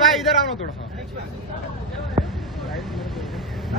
भाई इधर आओ ना थोड़ा सा।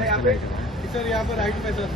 यहाँ पे सर यहाँ पर राइट में सर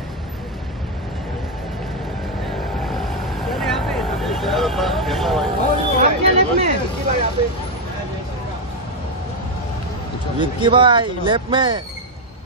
विक्की भाई लेफ़्ट में।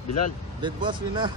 बिलाल बिग बॉस विनर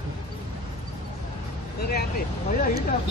भैया हिट आप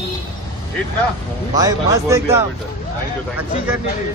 हिट ना भाई मस्त एकदम। थैंक यू अच्छी करनी थी।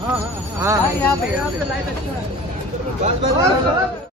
हाँ हाँ हाँ। पे लाइट अच्छा बस बस।